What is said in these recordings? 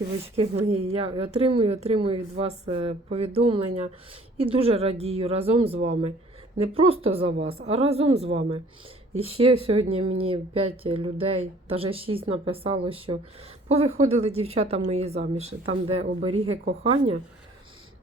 ластівочки мої. Я отримую, отримую від вас е, повідомлення і дуже радію разом з вами. Не просто за вас, а разом з вами. І ще сьогодні мені 5 людей, навіть 6 написало, що повиходили дівчата мої заміж. Там, де оберіги кохання,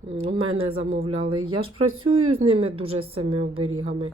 у мене замовляли. Я ж працюю з ними дуже з цими оберігами.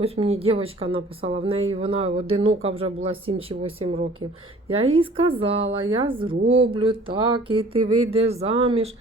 Ось мені дівчинка написала, в неї вона одинока вже була 7 чи 8 років. Я їй сказала, я зроблю так, і ти вийдеш заміж,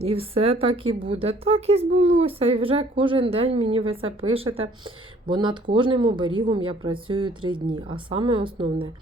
і все так і буде. Так і збулося. І вже кожен день мені ви це пишете, бо над кожним оберігом я працюю три дні. А саме основне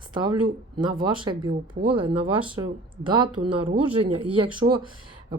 ставлю на ваше біополе, на вашу дату народження. І якщо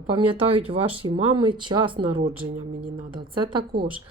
пам'ятають ваші мами, час народження мені треба. Це також.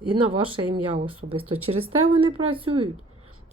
І на ваше ім'я особисто. Через те вони працюють.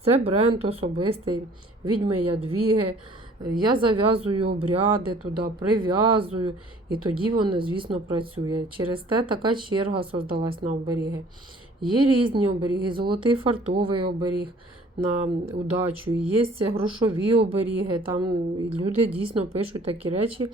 Це бренд особистий, відьми Ядвіги. Я зав'язую обряди туди, прив'язую, і тоді воно, звісно, працює. Через те така черга создалась на оберіги. Є різні оберіги, золотий фартовий оберіг на удачу, є грошові оберіги. Там люди дійсно пишуть такі речі,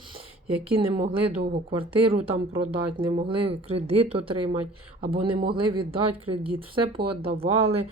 які не могли довго квартиру там продати, не могли кредит отримати або не могли віддати кредит. Все пооддавали,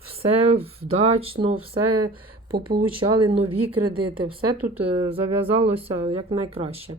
все вдачно, все пополучали нові кредити. Все тут е, зав'язалося як найкраще.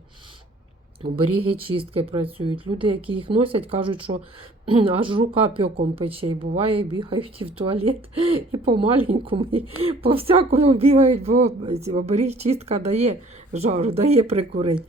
Оберіги чистки працюють. Люди, які їх носять, кажуть, що аж рука пьоком пече. І буває, бігають і в туалет, і по маленькому, і по всякому бігають, бо оберіг чистка дає жару, дає прикурити,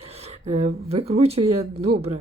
е, викручує добре.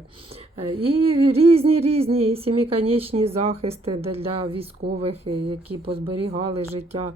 Е, І різні різні сіміконечні захисти для- військових, е, які позберігали життя.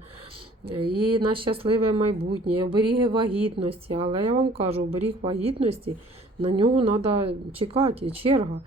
І на щасливе майбутнє, оберіги вагітності. Але я вам кажу, оберіг вагітності на нього треба чекати, черга.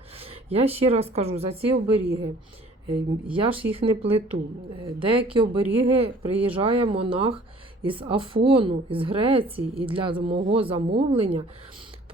Я ще раз кажу, за ці оберіги. е, Я ж їх не плету. Е, Деякі оберіги приїжджає монах із Афону, із Греції, і для мого замовлення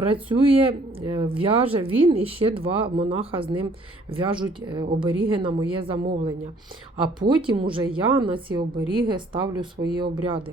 працює, е, в'яже він і ще два монаха з ним в'яжуть е, оберіги на моє замовлення. А потім уже я на ці оберіги ставлю свої обряди.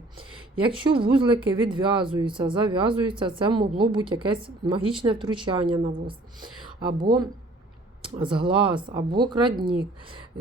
Якщо вузлики відв'язуються, зав'язуються, це могло бути якесь магічне втручання на вас. Або зглаз, або краднік.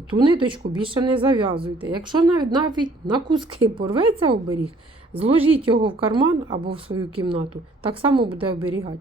Ту ниточку більше не зав'язуйте. Якщо навіть навіть на куски порветься оберіг, зложіть його в карман або в свою кімнату, так само буде оберігати.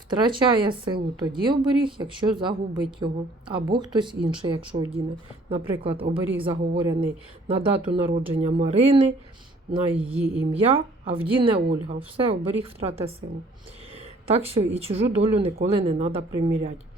Втрачає силу тоді оберіг, якщо загубить його, або хтось інший, якщо одіне. Наприклад, оберіг заговорений на дату народження Марини, на її ім'я, а вдіне Ольга. Все, оберіг втратить силу. Так що і чужу долю ніколи не треба приміряти.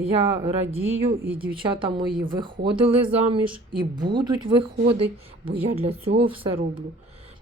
Я радію, і дівчата мої виходили заміж і будуть виходити, бо я для цього все роблю.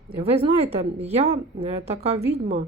Ви знаєте, я е, така відьма,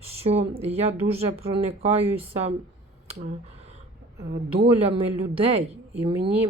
що я дуже проникаюся е, долями людей, і мені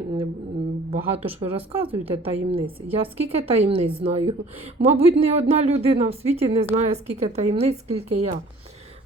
багато ж ви розказуєте таємниць. Я скільки таємниць знаю. Мабуть, не одна людина в світі не знає, скільки таємниць, скільки я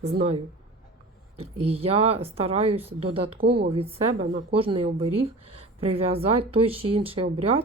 знаю. І я стараюсь додатково від себе на кожний оберіг прив'язати той чи інший обряд,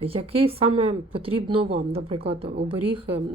який саме потрібно вам. Наприклад, оберіг ем,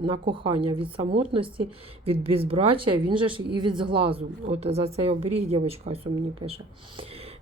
на кохання від самотності, від безбрачя, він же ж і від зглазу. От за цей оберіг дівчинка ось мені пише.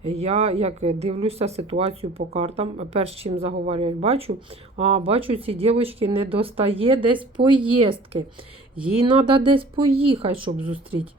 Я як дивлюся ситуацію по картам, перш чим заговорюють, бачу, а бачу, ці дівчинки не достає десь поїздки. Їй треба десь поїхати, щоб зустріти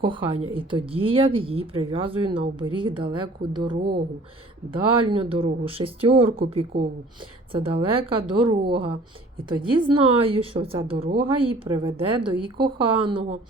кохання. І тоді я її прив'язую на оберіг далеку дорогу, дальню дорогу, шестерку пікову. Це далека дорога. І тоді знаю, що ця дорога її приведе до її коханого.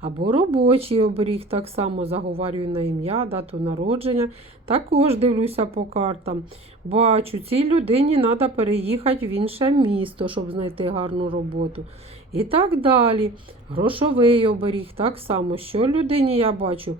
Або робочий оберіг, так само заговорюю на ім'я, дату народження. Також дивлюся по картам. Бачу, цій людині треба переїхати в інше місто, щоб знайти гарну роботу. І так далі. Грошовий оберіг, так само, що людині я бачу,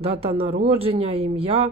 дата народження, ім'я.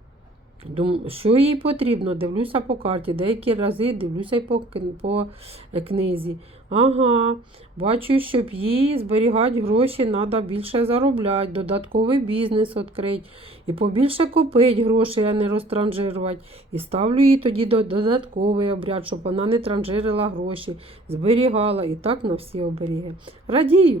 Дум, що їй потрібно? Дивлюся по карті. Деякі рази дивлюся й по, по е, книзі. Ага, бачу, щоб їй зберігати гроші, треба більше заробляти, додатковий бізнес відкрити. І побільше купити грошей, а не розтранжирувати. І ставлю їй тоді до- додатковий обряд, щоб вона не транжирила гроші, зберігала і так на всі оберіги. Радію,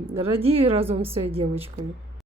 радію разом з цією дівчинкою.